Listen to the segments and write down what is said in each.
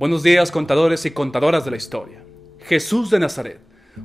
Buenos días contadores y contadoras de la historia. Jesús de Nazaret,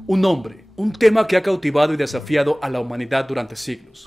un hombre, un tema que ha cautivado y desafiado a la humanidad durante siglos.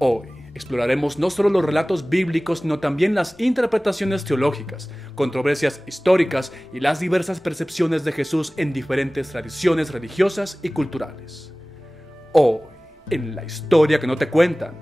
Hoy exploraremos no solo los relatos bíblicos, sino también las interpretaciones teológicas, controversias históricas y las diversas percepciones de Jesús en diferentes tradiciones religiosas y culturales. Hoy, en la historia que no te cuentan,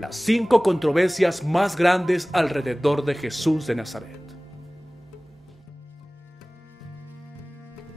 las cinco controversias más grandes alrededor de Jesús de Nazaret.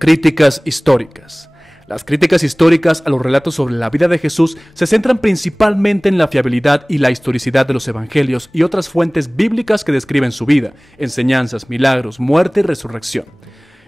Críticas históricas. Las críticas históricas a los relatos sobre la vida de Jesús se centran principalmente en la fiabilidad y la historicidad de los evangelios y otras fuentes bíblicas que describen su vida, enseñanzas, milagros, muerte y resurrección.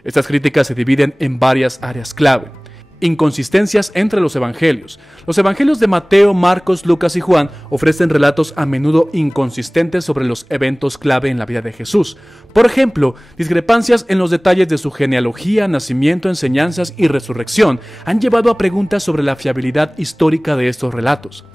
Estas críticas se dividen en varias áreas clave inconsistencias entre los evangelios. Los evangelios de Mateo, Marcos, Lucas y Juan ofrecen relatos a menudo inconsistentes sobre los eventos clave en la vida de Jesús. Por ejemplo, discrepancias en los detalles de su genealogía, nacimiento, enseñanzas y resurrección han llevado a preguntas sobre la fiabilidad histórica de estos relatos.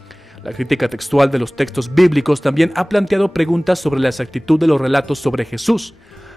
La crítica textual de los textos bíblicos también ha planteado preguntas sobre la exactitud de los relatos sobre Jesús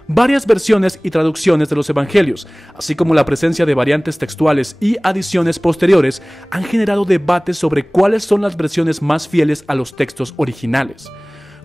varias versiones y traducciones de los evangelios, así como la presencia de variantes textuales y adiciones posteriores, han generado debates sobre cuáles son las versiones más fieles a los textos originales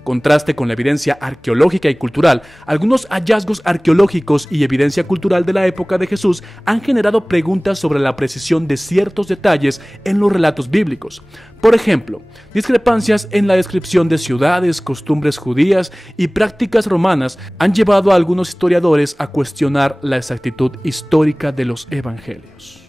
contraste con la evidencia arqueológica y cultural, algunos hallazgos arqueológicos y evidencia cultural de la época de Jesús han generado preguntas sobre la precisión de ciertos detalles en los relatos bíblicos. Por ejemplo, discrepancias en la descripción de ciudades, costumbres judías y prácticas romanas han llevado a algunos historiadores a cuestionar la exactitud histórica de los evangelios.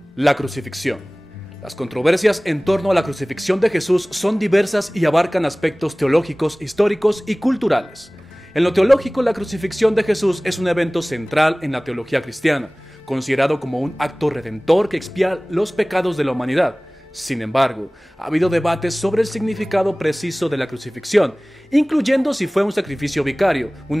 La crucifixión. Las controversias en torno a la crucifixión de Jesús son diversas y abarcan aspectos teológicos, históricos y culturales. En lo teológico, la crucifixión de Jesús es un evento central en la teología cristiana, considerado como un acto redentor que expía los pecados de la humanidad. Sin embargo, ha habido debates sobre el significado preciso de la crucifixión, incluyendo si fue un sacrificio vicario, un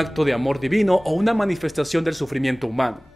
acto de amor divino o una manifestación del sufrimiento humano.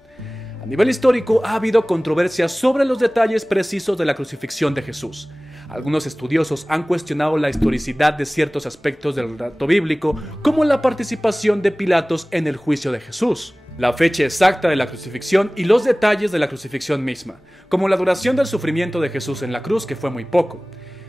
A nivel histórico ha habido controversias sobre los detalles precisos de la crucifixión de Jesús. Algunos estudiosos han cuestionado la historicidad de ciertos aspectos del relato bíblico, como la participación de Pilatos en el juicio de Jesús, la fecha exacta de la crucifixión y los detalles de la crucifixión misma, como la duración del sufrimiento de Jesús en la cruz, que fue muy poco.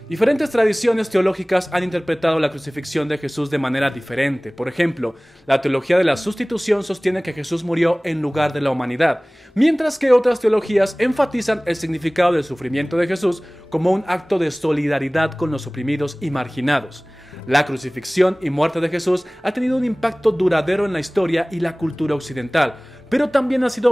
Diferentes tradiciones teológicas han interpretado la crucifixión de Jesús de manera diferente. Por ejemplo, la teología de la sustitución sostiene que Jesús murió en lugar de la humanidad, mientras que otras teologías enfatizan el significado del sufrimiento de Jesús como un acto de solidaridad con los oprimidos y marginados. La crucifixión y muerte de Jesús ha tenido un impacto duradero en la historia y la cultura occidental, pero también ha sido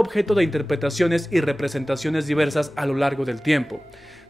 objeto de interpretaciones y representaciones diversas a lo largo del tiempo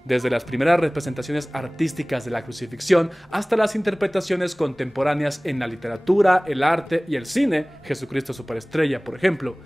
desde las primeras representaciones artísticas de la crucifixión hasta las interpretaciones contemporáneas en la literatura, el arte y el cine, Jesucristo Superestrella, por ejemplo.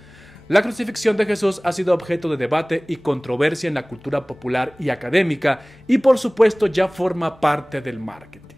La crucifixión de Jesús ha sido objeto de debate y controversia en la cultura popular y académica y por supuesto ya forma parte del marketing.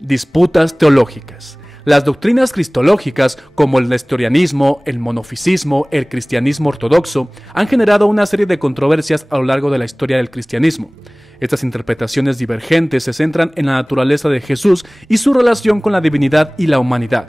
Disputas teológicas. Las doctrinas cristológicas, como el nestorianismo, el monofisismo, el cristianismo ortodoxo, han generado una serie de controversias a lo largo de la historia del cristianismo. Estas interpretaciones divergentes se centran en la naturaleza de Jesús y su relación con la divinidad y la humanidad.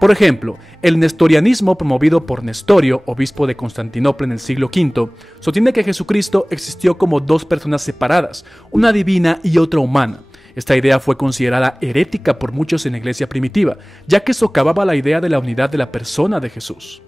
Por ejemplo, el nestorianismo promovido por Nestorio, obispo de Constantinopla en el siglo V, sostiene que Jesucristo existió como dos personas separadas, una divina y otra humana, esta idea fue considerada herética por muchos en la iglesia primitiva, ya que socavaba la idea de la unidad de la persona de Jesús.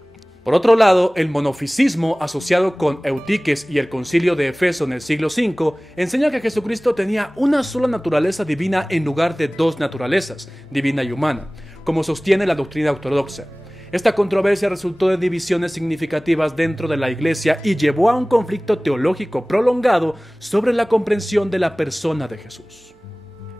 Por otro lado, el monofisismo asociado con Eutiques y el concilio de Efeso en el siglo V enseña que Jesucristo tenía una sola naturaleza divina en lugar de dos naturalezas, divina y humana, como sostiene la doctrina ortodoxa. Esta controversia resultó de divisiones significativas dentro de la Iglesia y llevó a un conflicto teológico prolongado sobre la comprensión de la persona de Jesús.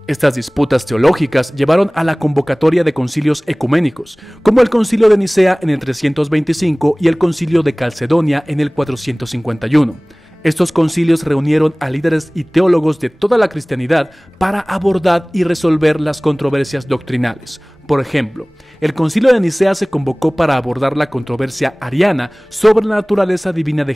Estas disputas teológicas llevaron a la convocatoria de concilios ecuménicos, como el concilio de Nicea en el 325 y el concilio de Calcedonia en el 451. Estos concilios reunieron a líderes y teólogos de toda la cristianidad para abordar y resolver las controversias doctrinales. Por ejemplo, el concilio de Nicea se convocó para abordar la controversia ariana sobre la naturaleza divina de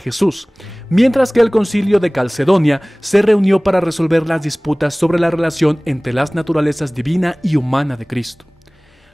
Jesús, mientras que el concilio de Calcedonia se reunió para resolver las disputas sobre la relación entre las naturalezas divina y humana de Cristo.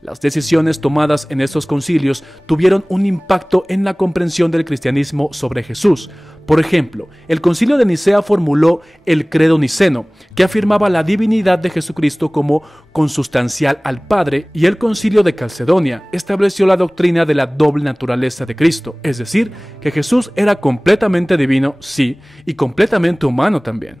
Las decisiones tomadas en estos concilios tuvieron un impacto en la comprensión del cristianismo sobre Jesús. Por ejemplo, el concilio de Nicea formuló el credo niceno, que afirmaba la divinidad de Jesucristo como consustancial al Padre, y el concilio de Calcedonia estableció la doctrina de la doble naturaleza de Cristo, es decir, que Jesús era completamente divino, sí, y completamente humano también.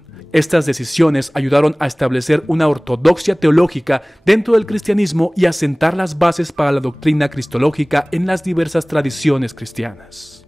Estas decisiones ayudaron a establecer una ortodoxia teológica dentro del cristianismo y a sentar las bases para la doctrina cristológica en las diversas tradiciones cristianas.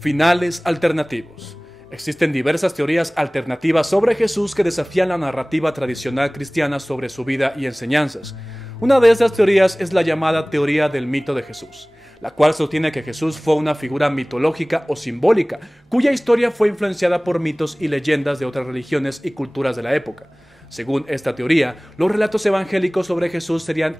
Finales alternativos. Existen diversas teorías alternativas sobre Jesús que desafían la narrativa tradicional cristiana sobre su vida y enseñanzas. Una de estas teorías es la llamada teoría del mito de Jesús la cual sostiene que Jesús fue una figura mitológica o simbólica, cuya historia fue influenciada por mitos y leyendas de otras religiones y culturas de la época. Según esta teoría, los relatos evangélicos sobre Jesús serían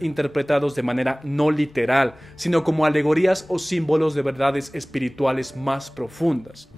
interpretados de manera no literal, sino como alegorías o símbolos de verdades espirituales más profundas.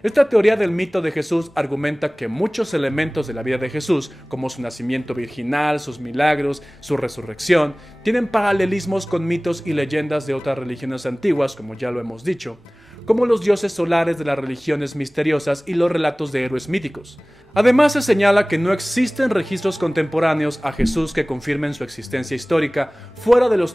Esta teoría del mito de Jesús argumenta que muchos elementos de la vida de Jesús, como su nacimiento virginal, sus milagros, su resurrección, tienen paralelismos con mitos y leyendas de otras religiones antiguas, como ya lo hemos dicho, como los dioses solares de las religiones misteriosas y los relatos de héroes míticos. Además se señala que no existen registros contemporáneos a Jesús que confirmen su existencia histórica fuera de los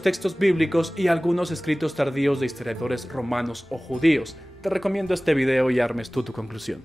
textos bíblicos y algunos escritos tardíos de historiadores romanos o judíos, te recomiendo este video y armes tú tu conclusión.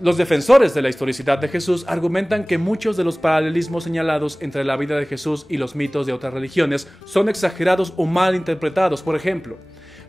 los defensores de la historicidad de Jesús argumentan que muchos de los paralelismos señalados entre la vida de Jesús y los mitos de otras religiones son exagerados o mal interpretados. Por ejemplo,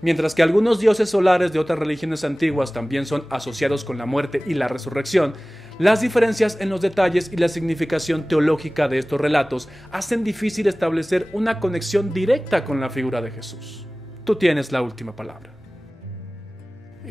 mientras que algunos dioses solares de otras religiones antiguas también son asociados con la muerte y la resurrección, las diferencias en los detalles y la significación teológica de estos relatos hacen difícil establecer una conexión directa con la figura de Jesús. Tú tienes la última palabra.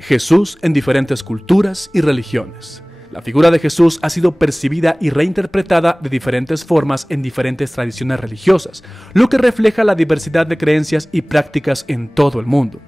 Jesús en diferentes culturas y religiones. La figura de Jesús ha sido percibida y reinterpretada de diferentes formas en diferentes tradiciones religiosas, lo que refleja la diversidad de creencias y prácticas en todo el mundo.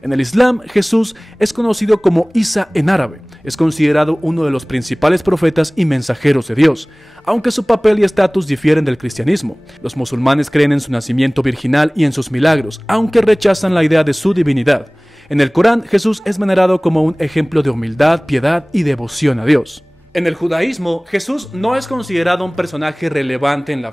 En el Islam, Jesús es conocido como Isa en árabe. Es considerado uno de los principales profetas y mensajeros de Dios, aunque su papel y estatus difieren del cristianismo. Los musulmanes creen en su nacimiento virginal y en sus milagros, aunque rechazan la idea de su divinidad. En el Corán, Jesús es venerado como un ejemplo de humildad, piedad y devoción a Dios. En el judaísmo, Jesús no es considerado un personaje relevante en la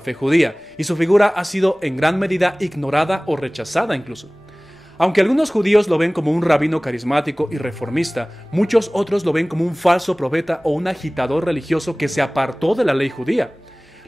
fe judía, y su figura ha sido en gran medida ignorada o rechazada incluso. Aunque algunos judíos lo ven como un rabino carismático y reformista, muchos otros lo ven como un falso profeta o un agitador religioso que se apartó de la ley judía.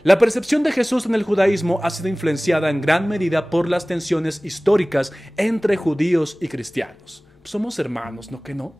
La percepción de Jesús en el judaísmo ha sido influenciada en gran medida por las tensiones históricas entre judíos y cristianos. Somos hermanos, ¿no que no?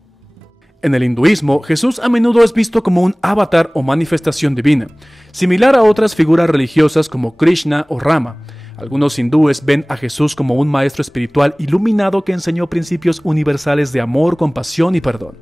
En el hinduismo, Jesús a menudo es visto como un avatar o manifestación divina, similar a otras figuras religiosas como Krishna o Rama. Algunos hindúes ven a Jesús como un maestro espiritual iluminado que enseñó principios universales de amor, compasión y perdón.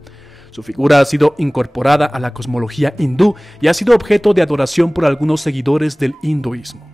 Su figura ha sido incorporada a la cosmología hindú y ha sido objeto de adoración por algunos seguidores del hinduismo.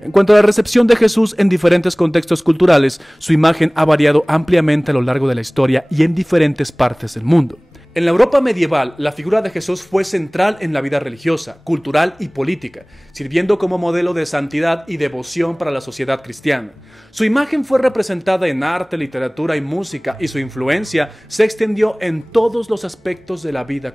En cuanto a la recepción de Jesús en diferentes contextos culturales, su imagen ha variado ampliamente a lo largo de la historia y en diferentes partes del mundo. En la Europa medieval, la figura de Jesús fue central en la vida religiosa, cultural y política, sirviendo como modelo de santidad y devoción para la sociedad cristiana. Su imagen fue representada en arte, literatura y música, y su influencia se extendió en todos los aspectos de la vida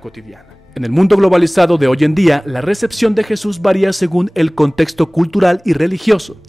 cotidiana. En el mundo globalizado de hoy en día, la recepción de Jesús varía según el contexto cultural y religioso.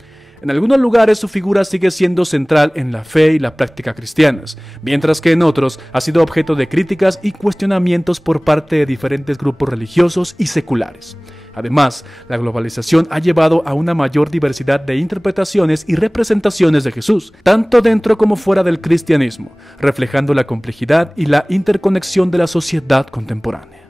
En algunos lugares su figura sigue siendo central en la fe y la práctica cristianas, mientras que en otros ha sido objeto de críticas y cuestionamientos por parte de diferentes grupos religiosos y seculares. Además, la globalización ha llevado a una mayor diversidad de interpretaciones y representaciones de Jesús, tanto dentro como fuera del cristianismo, reflejando la complejidad y la interconexión de la sociedad contemporánea.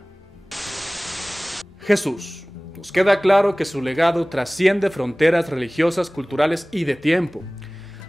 Jesús queda claro que su legado trasciende fronteras religiosas, culturales y de tiempo.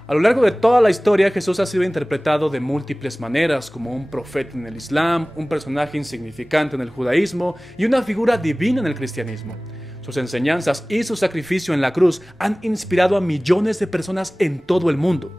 A lo largo de toda la historia Jesús ha sido interpretado de múltiples maneras, como un profeta en el Islam, un personaje insignificante en el judaísmo y una figura divina en el cristianismo. Sus enseñanzas y su sacrificio en la cruz han inspirado a millones de personas en todo el mundo,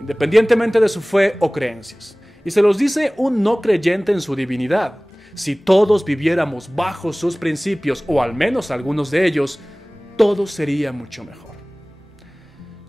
independientemente de su fe o creencias. Y se los dice un no creyente en su divinidad. Si todos viviéramos bajo sus principios, o al menos algunos de ellos, todo sería mucho mejor.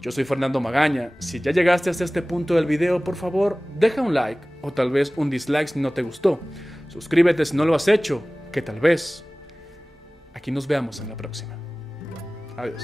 Yo soy Fernando Magaña. Si ya llegaste hasta este punto del video, por favor, deja un like o tal vez un dislike si no te gustó. Suscríbete si no lo has hecho, que tal vez. Aquí nos veamos en la próxima. Adiós.